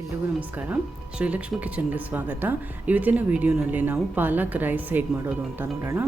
ಎಲ್ರಿಗೂ ನಮಸ್ಕಾರ. ಶ್ರೀಲಕ್ಷ್ಮಿ ಕಿಚನ್ಗೆ ಸ್ವಾಗತ. ಇವತ್ತಿನ ವಿಡಿಯೋನಲ್ಲಿ ನಾವು ಪಾಲಕ್ ರೈಸ್ ಹೇಗೆ ಮಾಡೋದು ಅಂತ ನೋಡೋಣ.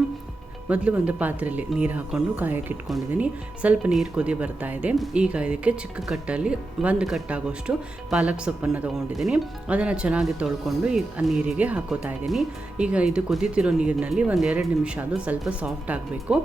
ಮೊದಲು ಒಂದು ಪಾತ್ರೆಯಲ್ಲಿ ನೀರು ಹಾಕ್ಕೊಂಡು ಕಾಯಕ್ಕೆ ಇಟ್ಕೊಂಡಿದ್ದೀನಿ. ಸ್ವಲ್ಪ ನೀರು ಕುದಿ ಬರ್ತಾ ಇದೆ. ಈಗ ಇದಕ್ಕೆ ಚಿಕ್ಕ ಕಟ್ಟಲ್ಲಿ ಒಂದು ಕಟ್ಟಾಗೋಷ್ಟು ಪಾಲಕ್ ಸೊಪ್ಪನ್ನು ತೊಗೊಂಡಿದ್ದೀನಿ. ಅದನ್ನು ಚೆನ್ನಾಗಿ ತೊಳ್ಕೊಂಡು ಈ ನೀರಿಗೆ ಹಾಕೋತಾ ಇದ್ದೀನಿ. ಈಗ ಇದು ಕುದೀತಿರೋ ನೀರಿನಲ್ಲಿ ಒಂದು ಎರಡು ನಿಮಿಷ ಅದು ಸ್ವಲ್ಪ ಸಾಫ್ಟ್ ಆಗಬೇಕು.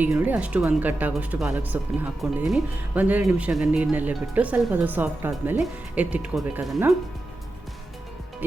ಈಗ ನೋಡಿ ಅಷ್ಟು ಒಂದು ಕಟ್ಟಾಗೋಷ್ಟು ಪಾಲಕ್ ಸೊಪ್ಪನ್ನು ಹಾಕ್ಕೊಂಡಿದ್ದೀನಿ. ಒಂದೆರಡು ನಿಮಿಷ ನೀರಿನಲ್ಲೇ ಬಿಟ್ಟು ಸ್ವಲ್ಪ ಅದು ಸಾಫ್ಟ್ ಆದಮೇಲೆ ಎತ್ತಿಟ್ಕೋಬೇಕು ಅದನ್ನು.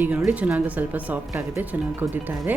ಈಗ ನೋಡಿ ಚೆನ್ನಾಗಿ ಸ್ವಲ್ಪ ಸಾಫ್ಟ್ ಆಗಿದೆ, ಚೆನ್ನಾಗಿ ಕುದೀತಾ ಇದೆ.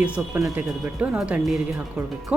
ಈ ಸೊಪ್ಪನ್ನು ತೆಗೆದುಬಿಟ್ಟು ನಾವು ತಣ್ಣೀರಿಗೆ ಹಾಕ್ಕೊಳ್ಬೇಕು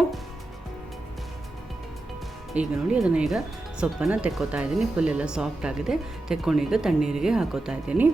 ಈಗ ನೋಡಿ ಅದನ್ನು ಈಗ ಸೊಪ್ಪನ್ನು ತೆಕ್ಕೋತಾ ಇದ್ದೀನಿ, ಫುಲ್ ಎಲ್ಲ ಸಾಫ್ಟ್ ಆಗಿದೆ. ತೆಕ್ಕೊಂಡು ಈಗ ತಣ್ಣೀರಿಗೆ ಹಾಕೋತಾ ಇದ್ದೀನಿ.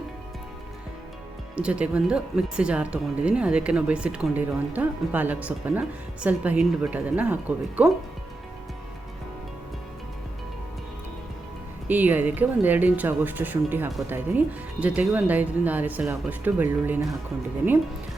ಜೊತೆಗೆ ಒಂದು ಮಿಕ್ಸಿ ಜಾರ್ ತೊಗೊಂಡಿದ್ದೀನಿ. ಅದಕ್ಕೆ ನಾವು ಬೇಯಿಸಿಟ್ಕೊಂಡಿರುವಂಥ ಪಾಲಕ್ ಸೊಪ್ಪನ್ನು ಸ್ವಲ್ಪ ಹಿಂಡ್ಬಿಟ್ಟು ಅದನ್ನು ಹಾಕ್ಕೋಬೇಕು. ಈಗ ಇದಕ್ಕೆ ಒಂದು ಎರಡು ಇಂಚ್ ಆಗೋಷ್ಟು ಶುಂಠಿ ಹಾಕೋತಾ ಇದ್ದೀನಿ. ಜೊತೆಗೆ ಒಂದು ಐದರಿಂದ ಆರು ಸಲ ಆಗೋಷ್ಟು ಬೆಳ್ಳುಳ್ಳಿನ ಹಾಕ್ಕೊಂಡಿದ್ದೀನಿ.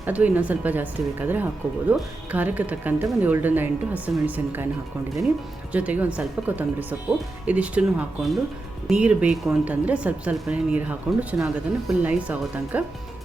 ಅಥವಾ ಇನ್ನೊಂದು ಸ್ವಲ್ಪ ಜಾಸ್ತಿ ಬೇಕಾದರೆ ಹಾಕ್ಕೋಬೋದು. ಖಾರಕ್ಕೆ ತಕ್ಕಂತೆ ಒಂದು ಏಳರಿಂದ ಎಂಟು ಹಸಿಮೆಣಸಿನ್ಕಾಯಿನ ಹಾಕ್ಕೊಂಡಿದ್ದೀನಿ. ಜೊತೆಗೆ ಒಂದು ಸ್ವಲ್ಪ ಕೊತ್ತಂಬರಿ ಸೊಪ್ಪು. ಇದಿಷ್ಟನ್ನು ಹಾಕ್ಕೊಂಡು ನೀರು ಬೇಕು ಅಂತಂದರೆ ಸ್ವಲ್ಪ ಸ್ವಲ್ಪನೇ ನೀರು ಹಾಕ್ಕೊಂಡು ಚೆನ್ನಾಗಿ ಅದನ್ನು ಫುಲ್ ನೈಸ್ ಆಗೋ ತನಕ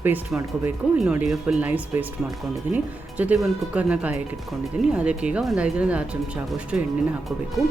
ಪೇಸ್ಟ್ ಮಾಡ್ಕೋಬೇಕು. ಇಲ್ಲಿ ನೋಡಿ, ಈಗ ಫುಲ್ ನೈಸ್ ಪೇಸ್ಟ್ ಮಾಡ್ಕೊಂಡಿದ್ದೀನಿ. ಜೊತೆಗೆ ಒಂದು ಕುಕ್ಕರ್ನ ಕಾಯಕ್ಕೆ ಇಟ್ಕೊಂಡಿದ್ದೀನಿ. ಅದಕ್ಕೆ ಈಗ ಒಂದು ಐದರಿಂದ ಆರು ಚಮಚ ಆಗೋಷ್ಟು ಎಣ್ಣೆನ ಹಾಕೋಬೇಕು.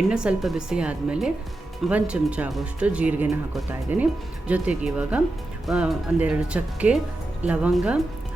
ಎಣ್ಣೆ ಸ್ವಲ್ಪ ಬಿಸಿ ಆದಮೇಲೆ ಒಂದು ಚಮಚ ಆಗೋಷ್ಟು ಜೀರಿಗೆನ ಹಾಕೋತಾ ಇದ್ದೀನಿ. ಜೊತೆಗೆ ಇವಾಗ ಒಂದೆರಡು ಚಕ್ಕೆ ಲವಂಗ,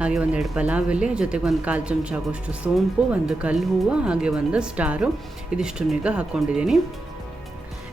ಹಾಗೆ ಒಂದೆರಡು ಪಲಾವ್ ಎಲೆ, ಜೊತೆಗೆ ಒಂದು ಕಾಲು ಚಮಚ ಆಗೋಷ್ಟು ಸೋಂಪು, ಒಂದು ಕಲ್ಲು ಹೂವು, ಹಾಗೆ ಒಂದು ಸ್ಟಾರು. ಇದಿಷ್ಟನ್ನು ಈಗ ಹಾಕ್ಕೊಂಡಿದ್ದೀನಿ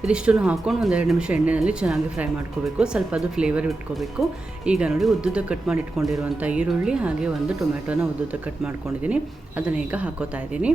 ಇದಿಷ್ಟನ್ನು ಹಾಕ್ಕೊಂಡು ಒಂದೆರಡು ನಿಮಿಷ ಎಣ್ಣೆಯಲ್ಲಿ ಚೆನ್ನಾಗಿ ಫ್ರೈ ಮಾಡ್ಕೋಬೇಕು. ಸ್ವಲ್ಪ ಅದು ಫ್ಲೇವರ್ ಇಟ್ಕೋಬೇಕು. ಈಗ ನೋಡಿ ಉದ್ದುದ್ದ ಕಟ್ ಮಾಡಿ ಇಟ್ಕೊಂಡಿರುವಂಥ ಈರುಳ್ಳಿ ಹಾಗೆ ಒಂದು ಟೊಮೆಟೊನ ಉದ್ದುದ್ದ ಕಟ್ ಮಾಡ್ಕೊಂಡಿದ್ದೀನಿ. ಅದನ್ನು ಈಗ ಹಾಕೋತಾ ಇದ್ದೀನಿ.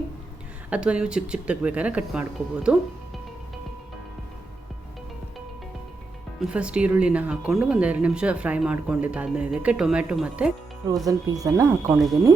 ಅಥವಾ ನೀವು ಚಿಕ್ಕ ಚಿಕ್ಕ ತೆಗ್ಬೇಕಾದ್ರೆ ಕಟ್ ಮಾಡ್ಕೋಬೋದು. ಫಸ್ಟ್ ಈರುಳ್ಳಿನ ಹಾಕ್ಕೊಂಡು ಒಂದೆರಡು ನಿಮಿಷ ಫ್ರೈ ಮಾಡ್ಕೊಂಡಿದ್ದಾದ್ಮೇಲೆ ಇದಕ್ಕೆ ಟೊಮೆಟೊ ಮತ್ತು ಫ್ರೋಝನ್ ಪೀಸನ್ನು ಹಾಕ್ಕೊಂಡಿದ್ದೀನಿ.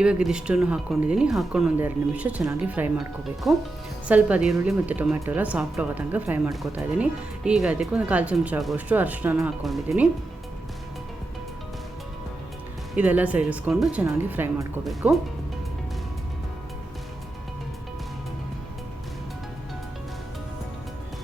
ಇವಾಗ ಇದಿಷ್ಟನ್ನು ಹಾಕ್ಕೊಂಡಿದ್ದೀನಿ ಹಾಕ್ಕೊಂಡು ಒಂದೆರಡು ನಿಮಿಷ ಚೆನ್ನಾಗಿ ಫ್ರೈ ಮಾಡ್ಕೋಬೇಕು. ಸ್ವಲ್ಪ ಅದು ಈರುಳ್ಳಿ ಮತ್ತು ಟೊಮೆಟೊ ಎಲ್ಲ ಸಾಫ್ಟ್ ಆಗೋ ತನಕ ಫ್ರೈ ಮಾಡ್ಕೋತಾ ಇದ್ದೀನಿ. ಈಗ ಅದಕ್ಕೆ ಒಂದು ಕಾಲು ಚಮಚ ಆಗುವಷ್ಟು ಅರಿಶಿನ ಹಾಕ್ಕೊಂಡಿದ್ದೀನಿ ಇದೆಲ್ಲ ಸೇರಿಸ್ಕೊಂಡು ಚೆನ್ನಾಗಿ ಫ್ರೈ ಮಾಡ್ಕೋಬೇಕು.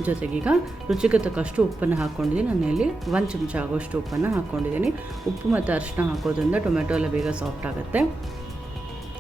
ಜೊತೆಗೀಗ ರುಚಿಗೆ ತಕ್ಕಷ್ಟು ಉಪ್ಪನ್ನು ಹಾಕ್ಕೊಂಡಿದ್ದೀನಿ ನಾನಲ್ಲಿ ಒಂದು ಚಮಚ ಆಗೋಷ್ಟು ಉಪ್ಪನ್ನು ಹಾಕ್ಕೊಂಡಿದ್ದೀನಿ ಉಪ್ಪು ಮತ್ತು ಅರಿಶಿನ ಹಾಕೋದ್ರಿಂದ ಟೊಮೆಟೊ ಎಲ್ಲ ಬೇಗ ಸಾಫ್ಟ್ ಆಗುತ್ತೆ.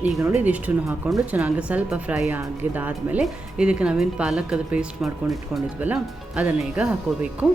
ಈಗ ನೋಡಿ ಇದಿಷ್ಟನ್ನು ಹಾಕ್ಕೊಂಡು ಚೆನ್ನಾಗಿ ಸ್ವಲ್ಪ ಫ್ರೈ ಆಗಿದ್ದಾದಮೇಲೆ ಇದಕ್ಕೆ ನಾವೇನು ಪಾಲಕದ ಪೇಸ್ಟ್ ಮಾಡ್ಕೊಂಡು ಇಟ್ಕೊಂಡಿದ್ವಲ್ಲ, ಅದನ್ನು ಈಗ ಹಾಕೋಬೇಕು.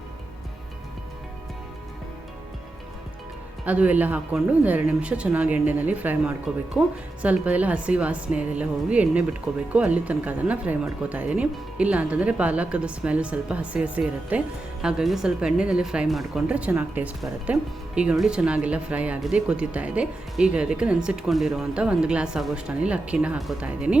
ಅದು ಎಲ್ಲ ಹಾಕ್ಕೊಂಡು ಒಂದು ಎರಡು ನಿಮಿಷ ಚೆನ್ನಾಗಿ ಎಣ್ಣೆಯಲ್ಲಿ ಫ್ರೈ ಮಾಡ್ಕೋಬೇಕು. ಸ್ವಲ್ಪ ಎಲ್ಲ ಹಸಿ ವಾಸನೆ ಎಲ್ಲ ಹೋಗಿ ಎಣ್ಣೆ ಬಿಟ್ಕೋಬೇಕು. ಅಲ್ಲಿ ತನಕ ಅದನ್ನು ಫ್ರೈ ಮಾಡ್ಕೋತಾ ಇದ್ದೀನಿ. ಇಲ್ಲ ಅಂತಂದರೆ ಪಾಲಕದ ಸ್ಮೆಲ್ ಸ್ವಲ್ಪ ಹಸಿ ಹಸಿ ಇರುತ್ತೆ. ಹಾಗಾಗಿ ಸ್ವಲ್ಪ ಎಣ್ಣೆಯಲ್ಲಿ ಫ್ರೈ ಮಾಡಿಕೊಂಡ್ರೆ ಚೆನ್ನಾಗಿ ಟೇಸ್ಟ್ ಬರುತ್ತೆ. ಈಗ ನೋಡಿ ಚೆನ್ನಾಗೆಲ್ಲ ಫ್ರೈ ಆಗಿದೆ, ಕುದೀತಾ ಇದೆ. ಈಗ ಅದಕ್ಕೆ ನೆನೆಸಿಟ್ಕೊಂಡಿರುವಂಥ ಒಂದು ಗ್ಲಾಸ್ ಆಗೋಷ್ಟು ನಾನಿಲ್ಲಿ ಅಕ್ಕಿನ ಹಾಕೋತಾ ಇದ್ದೀನಿ.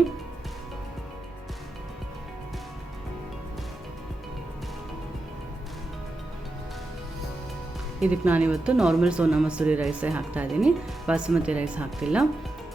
ಇದಕ್ಕೆ ನಾನಿವತ್ತು ನಾರ್ಮಲ್ ಸೋನಾ ಮಸೂರಿ ರೈಸೇ ಹಾಕ್ತಾ ಇದ್ದೀನಿ. ಬಾಸುಮತಿ ರೈಸ್ ಹಾಕ್ತಿಲ್ಲ.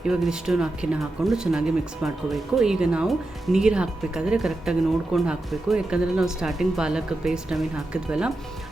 ಇವಾಗ ಇಷ್ಟು ಅಕ್ಕಿನ ಹಾಕ್ಕೊಂಡು ಚೆನ್ನಾಗಿ ಮಿಕ್ಸ್ ಮಾಡ್ಕೋಬೇಕು. ಈಗ ನಾವು ನೀರು ಹಾಕಬೇಕಾದ್ರೆ ಕರೆಕ್ಟಾಗಿ ನೋಡ್ಕೊಂಡು ಹಾಕಬೇಕು. ಯಾಕಂದರೆ ನಾವು ಸ್ಟಾರ್ಟಿಂಗ್ ಪಾಲಕ್ ಪೇಸ್ಟ್ ನಾವೇನು ಹಾಕಿದ್ವಲ್ಲ,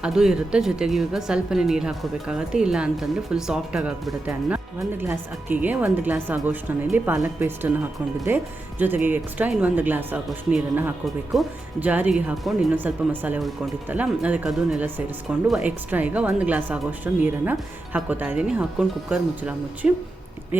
ಅದು ಇರುತ್ತೆ. ಜೊತೆಗೆ ಇವಾಗ ಸ್ವಲ್ಪನೇ ನೀರು ಹಾಕೋಬೇಕಾಗತ್ತೆ ಇಲ್ಲ ಅಂತಂದರೆ ಫುಲ್ ಸಾಫ್ಟಾಗಿ ಆಗಿಬಿಡುತ್ತೆ ಅನ್ನ. ಒಂದು ಗ್ಲಾಸ್ ಅಕ್ಕಿಗೆ ಒಂದು ಗ್ಲಾಸ್ ಆಗೋಷ್ಟು ನಾನಿಲ್ಲಿ ಪಾಲಕ್ ಪೇಸ್ಟನ್ನು ಹಾಕ್ಕೊಂಡಿದ್ದೆ. ಜೊತೆಗೆ ಎಕ್ಸ್ಟ್ರಾ ಇನ್ನೊಂದು ಗ್ಲಾಸ್ ಆಗೋಷ್ಟು ನೀರನ್ನು ಹಾಕೋಬೇಕು ಜಾರಿಗೆ ಹಾಕ್ಕೊಂಡು ಇನ್ನೊಂದು ಸ್ವಲ್ಪ ಮಸಾಲೆ ಉಳ್ಕೊಂಡಿತ್ತಲ್ಲ ಅದಕ್ಕೆ ಅದನ್ನೆಲ್ಲ ಸೇರಿಸ್ಕೊಂಡು ಎಕ್ಸ್ಟ್ರಾ ಈಗ ಒಂದು ಗ್ಲಾಸ್ ಆಗೋಷ್ಟು ನೀರನ್ನು ಹಾಕೋತಾ ಇದ್ದೀನಿ. ಹಾಕ್ಕೊಂಡು ಕುಕ್ಕರ್ ಮುಚ್ಚಲ ಮುಚ್ಚಿ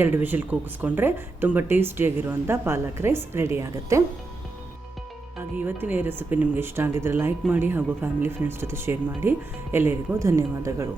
ಎರಡು ವಿಷಲ್ ಕೂಗಿಸ್ಕೊಂಡ್ರೆ ತುಂಬ ಟೇಸ್ಟಿಯಾಗಿರುವಂಥ ಪಾಲಕ್ ರೈಸ್ ರೆಡಿ ಆಗುತ್ತೆ. ಹಾಗೆ ಇವತ್ತಿನ ಈ ರೆಸಿಪಿ ನಿಮಗೆ ಇಷ್ಟ ಆಗಿದ್ರೆ ಲೈಕ್ ಮಾಡಿ ಹಾಗೂ ಫ್ಯಾಮಿಲಿ ಫ್ರೆಂಡ್ಸ್ ಜೊತೆ ಶೇರ್ ಮಾಡಿ. ಎಲ್ಲರಿಗೂ ಧನ್ಯವಾದಗಳು.